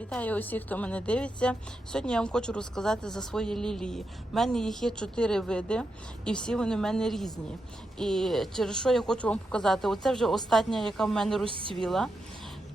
Вітаю усіх, хто мене дивиться. Сьогодні я вам хочу розказати за свої лілії. У мене їх є чотири види, і всі вони в мене різні. І через що я хочу вам показати? Оце вже остання, яка в мене розцвіла.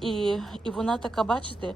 І, і вона така, бачите,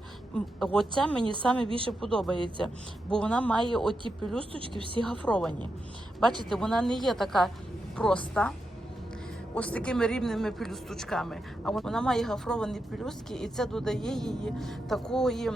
оця мені саме більше подобається, бо вона має оті пелюсточки всі гафровані. Бачите, вона не є така проста, ось такими рівними пелюсточками. А вона має гафровані пелюстки, і це додає її такої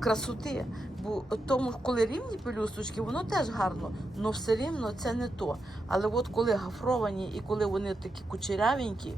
красоти. Бо тому, коли рівні пелюсточки, воно теж гарно, але все рівно це не то. Але от коли гафровані і коли вони такі кучерявенькі,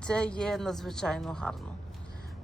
це є надзвичайно гарно.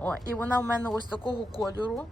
О, і вона в мене ось такого кольору,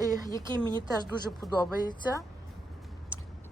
е, який мені теж дуже подобається.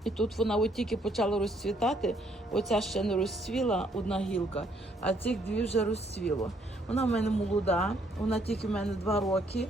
І тут вона от тільки почала розцвітати. Оця ще не розцвіла одна гілка, а цих дві вже розцвіло. Вона в мене молода, вона тільки в мене два роки.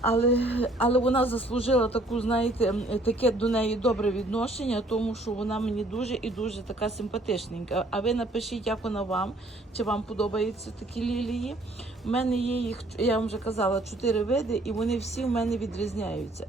Але, але вона заслужила таку, знаєте, таке до неї добре відношення, тому що вона мені дуже і дуже така симпатичненька. А ви напишіть, як вона вам, чи вам подобаються такі лілії. У мене є їх, я вам вже казала, чотири види, і вони всі в мене відрізняються.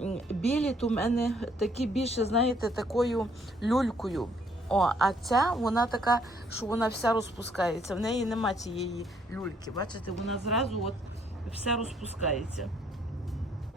М, Білі то в мене такі більше, знаєте, такою люлькою. О, а ця вона така, що вона вся розпускається. В неї нема цієї люльки. Бачите, вона зразу от все розпускається.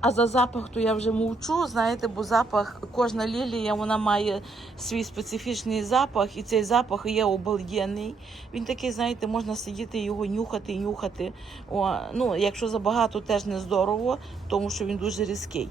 А за запах то я вже мовчу, знаєте, бо запах, кожна лілія вона має свій специфічний запах, і цей запах є обалденний. Він такий, знаєте, можна сидіти його нюхати нюхати. О, ну, якщо забагато, теж не здорово, тому що він дуже різкий.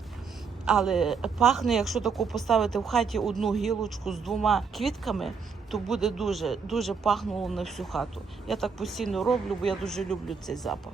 Але пахне, якщо таку поставити в хаті одну гілочку з двома квітками, то буде дуже, дуже пахнуло на всю хату. Я так постійно роблю, бо я дуже люблю цей запах.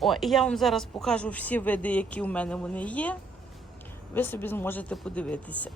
О, і я вам зараз покажу всі види, які в мене вони є. Ви собі зможете подивитися.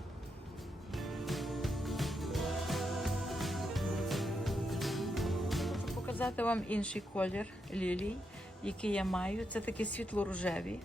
Хочу показати вам інший колір лілій, який я маю. Це такі світло-рожеві.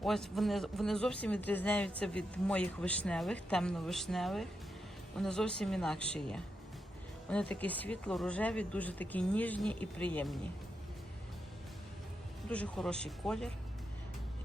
Ось вони, вони зовсім відрізняються від моїх вишневих, темно-вишневих. Вони зовсім інакші є. Вони такі світло-рожеві, дуже такі ніжні і приємні. Дуже хороший колір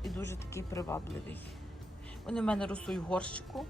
і дуже такий привабливий. Вони в мене ростуть в горщику.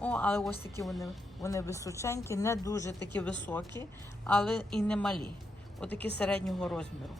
О, але ось такі вони, вони височенькі, не дуже такі високі, але і не малі. Отакі середнього розміру.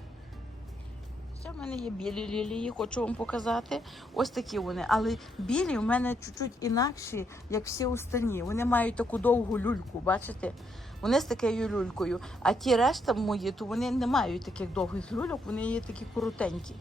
Ще в мене є білі лілії, хочу вам показати. Ось такі вони. Але білі в мене чуть-чуть інакші, як всі останні. Вони мають таку довгу люльку, бачите? Вони з такою люлькою. А ті решта мої, то вони не мають таких довгих люльок, вони є такі коротенькі.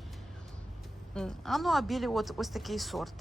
А ну, а білі от ось такий сорт.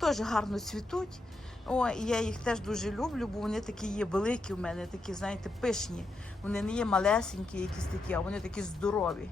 Теж гарно цвітуть. О, і я їх теж дуже люблю, бо вони такі є великі в мене, такі, знаєте, пишні. Вони не є малесенькі, якісь такі, а вони такі здорові.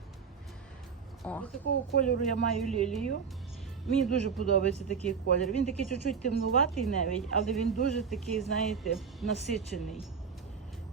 О. Такого кольору я маю лілію. Мені дуже подобається такий колір. Він такий чуть-чуть темнуватий навіть, але він дуже такий, знаєте, насичений.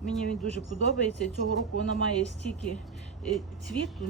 Мені він дуже подобається. Цього року вона має стільки е, цвіту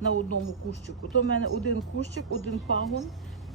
на одному кущику. То в мене один кущик, один пагон.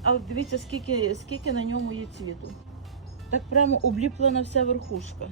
Але дивіться, скільки, скільки на ньому є цвіту. Так прямо обліплена вся верхушка.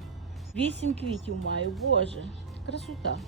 Вісім квітів маю, боже, красота.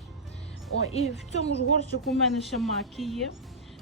О, і в цьому ж горщику у мене ще маки є.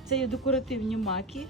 Це є декоративні маки.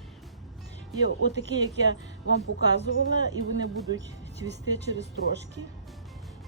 Є отакі, як я вам показувала, і вони будуть цвісти через трошки.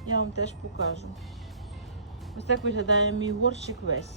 Я вам теж покажу. Ось так виглядає мій горщик весь.